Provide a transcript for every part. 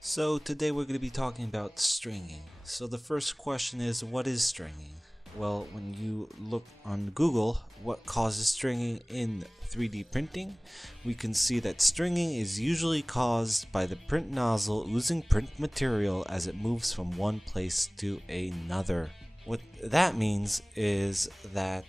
So today we're going to be talking about stringing. So the first question is what is stringing? Well, when you look on Google what causes stringing in 3D printing, we can see that stringing is usually caused by the print nozzle oozing print material as it moves from one place to another. What that means is that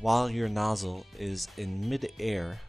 while your nozzle is in mid-air,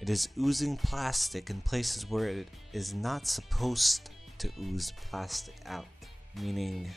it is oozing plastic in places where it is not supposed to ooze plastic out, meaning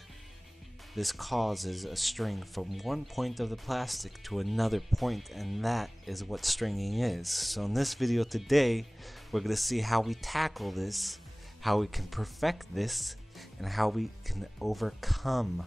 this causes a string from one point of the plastic to another point and that is what stringing is. So in this video today, we're going to see how we tackle this, how we can perfect this, and how we can overcome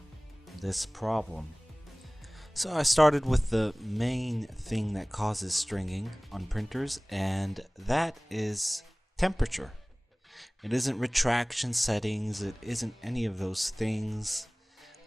this problem. So I started with the main thing that causes stringing on printers and that is temperature. It isn't retraction settings, it isn't any of those things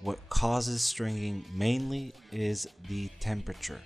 what causes stringing mainly is the temperature.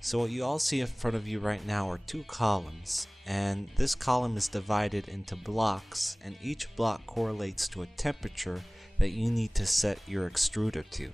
So what you all see in front of you right now are two columns and this column is divided into blocks and each block correlates to a temperature that you need to set your extruder to.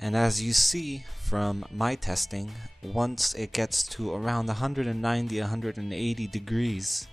And as you see from my testing, once it gets to around 190 180 degrees,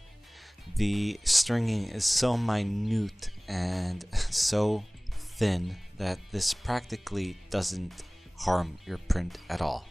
the stringing is so minute and so thin that this practically doesn't harm your print at all.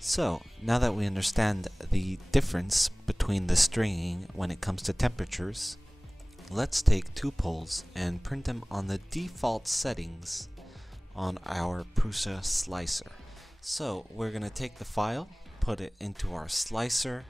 So, now that we understand the difference between the stringing when it comes to temperatures, let's take two poles and print them on the default settings on our Prusa slicer. So, we're going to take the file, put it into our slicer,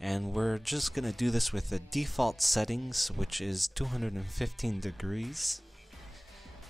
and we're just going to do this with the default settings, which is 215 degrees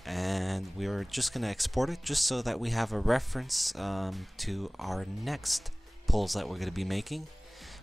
and we're just going to export it just so that we have a reference um, to our next pulls that we're going to be making.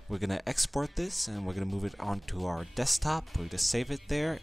We're going to export this and we're going to move it onto our desktop. We're going to save it there.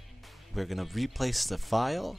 We're going to replace the file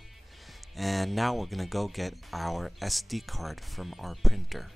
and now we're to go get our SD card from our printer.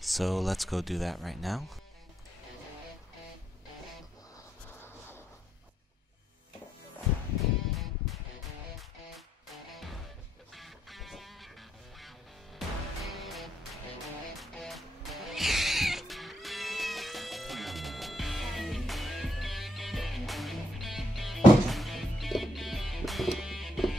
So let's go do that right. Now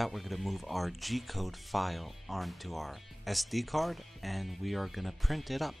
that, we're going to move our G-code file onto our SD card and we are going to print it up.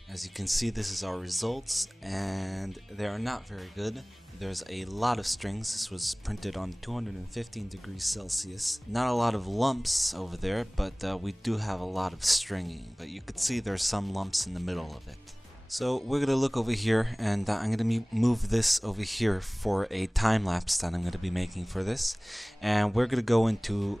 As you can see, this is our results and they are not very good. There's a lot of strings. This was printed on 215 degrees Celsius. Not a lot of lumps over there, but uh, we do have a lot of stringing. But you could see there's some lumps in the middle of it. So we're going to look over here and uh, I'm going to move this over here for a time lapse that I'm going to be making for this. And we're going to go into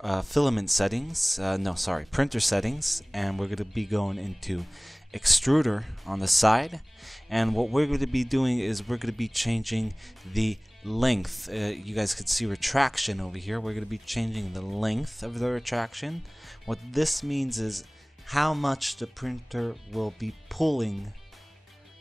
uh, filament settings, uh, no sorry, printer settings, and we're going to be going into extruder on the side. And what we're going to be doing is we're going to be changing the length. Uh, you guys could see retraction over here. We're going to be changing the length of the retraction. What this means is how much the printer will be pulling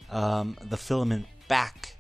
um, the filament back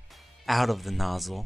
out of the nozzle.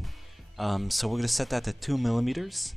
Um, so we're going to set that to 2 millimeters.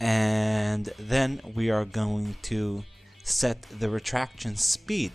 And then we are going to set the retraction speed.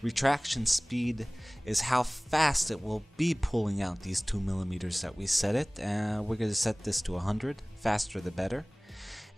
Retraction speed is how fast it will be pulling out these 2 millimeters that we set it. And we're going to set this to 100. Faster the better.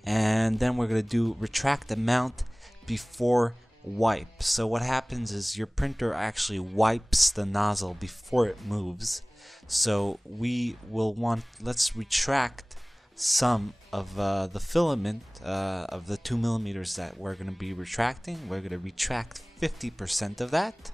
And then we're going to do retract amount before wipe. So what happens is your printer actually wipes the nozzle before it moves. So we will want, let's retract some of uh, the filament uh, of the 2 millimeters that we're going to be retracting. We're going to retract 50% of that.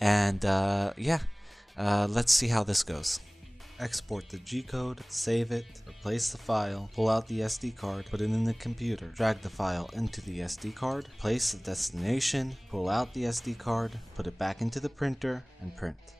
And uh, yeah, uh, let's see how this goes export the G-code, save it, replace the file, pull out the SD card, put it in the computer, drag the file into the SD card, place the destination, pull out the SD card, put it back into the printer, and print.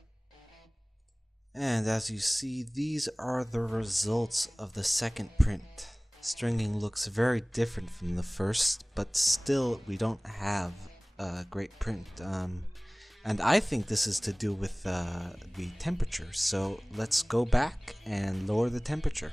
And as you see, these are the results of the second print. Stringing looks very different from the first, but still we don't have a great print. Um, and I think this is to do with uh, the temperature. So let's go back and lower the temperature.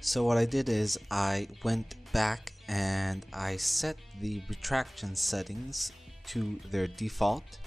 So what I did is I went back and I set the retraction settings to their default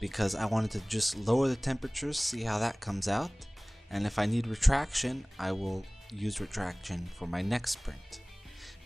because I wanted to just lower the temperatures, see how that comes out. And if I need retraction, I will use retraction for my next print.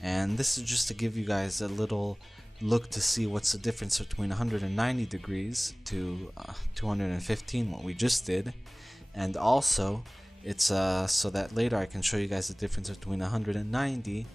And this is just to give you guys a little look to see what's the difference between 190 degrees to uh, 215 what we just did and also it's uh, so that later I can show you guys the difference between 190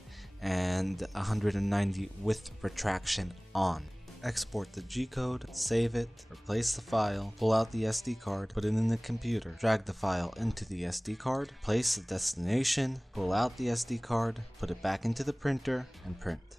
and 190 with retraction on export the G-code, save it, replace the file, pull out the SD card, put it in the computer, drag the file into the SD card, place the destination, pull out the SD card, put it back into the printer, and print.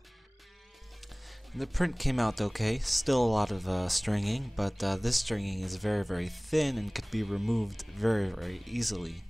The print came out okay, still a lot of uh, stringing, but uh, this stringing is very very thin and could be removed very very easily.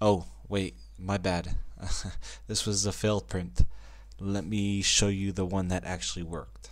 Oh, wait, my bad. this was a failed print. Let me show you the one that actually worked.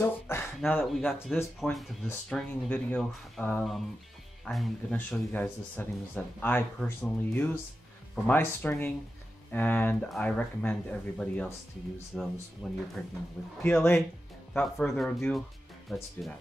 So now that we got to this point of the stringing video, um, I'm going to show you guys the settings that I personally use for my stringing and I recommend everybody else to use those when you're printing with PLA. Without further ado, let's do that.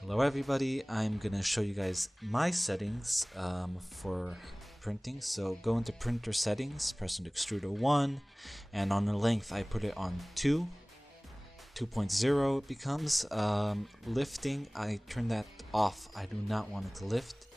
Hello everybody, I'm going to show you guys my settings um, for printing. So go into printer settings, press on extruder 1 and on the length I put it on 2 2.0 it becomes. Um, lifting, I turn that off. I do not want it to lift.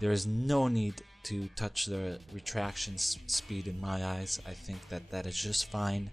There is no need to touch the retraction speed in my eyes. I think that that is just fine.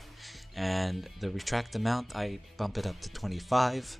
And the retract amount, I bump it up to 25.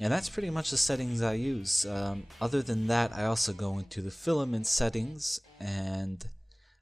And that's pretty much the settings I use. Um, other than that, I also go into the filament settings and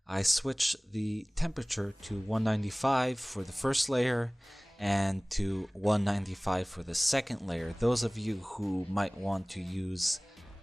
I switch the temperature to 195 for the first layer and to 195 for the second layer. Those of you who might want to use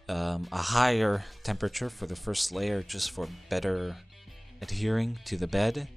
um, a higher temperature for the first layer just for better adhering to the bed,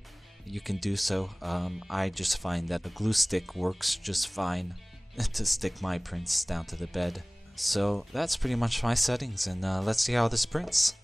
you can do so. Um, I just find that a glue stick works just fine to stick my prints down to the bed. So that's pretty much my settings and uh, let's see how this prints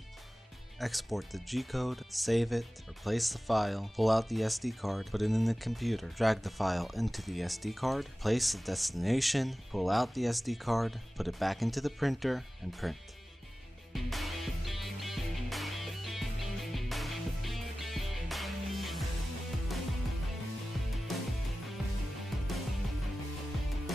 export the G-code, save it, replace the file, pull out the SD card, put it in the computer, drag the file into the SD card, place the destination, pull out the SD card, put it back into the printer, and print.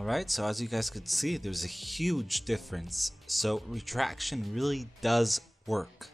Alright, so as you guys could see, there's a huge difference. So retraction really does work.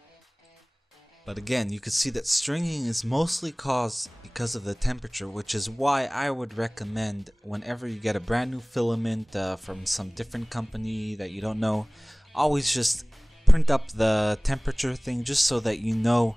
But again, you can see that stringing is mostly caused because of the temperature, which is why I would recommend whenever you get a brand new filament uh, from some different company that you don't know, always just print up the temperature thing just so that you know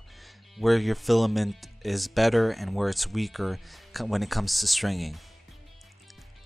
where your filament is better and where it's weaker when it comes to stringing.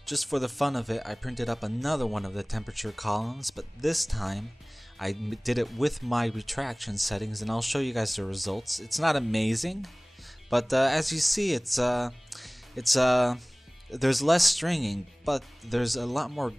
Just for the fun of it, I printed up another one of the temperature columns, but this time I did it with my retraction settings and I'll show you guys the results. It's not amazing, but uh, as you see, it's uh, it's uh, there's less stringing, but there's a lot more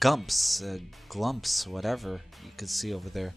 gumps, uh, glumps, whatever you can see over there.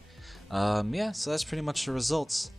Um, yeah, so that's pretty much the results.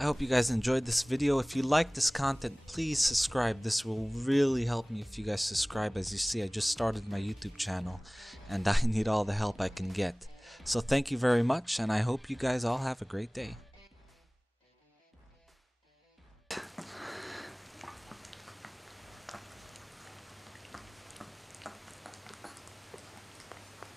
I hope you guys enjoyed this video. If you like this content, please subscribe. This will really help me if you guys subscribe. As you see, I just started my YouTube channel and I need all the help I can get. So thank you very much and I hope you guys all have a great day.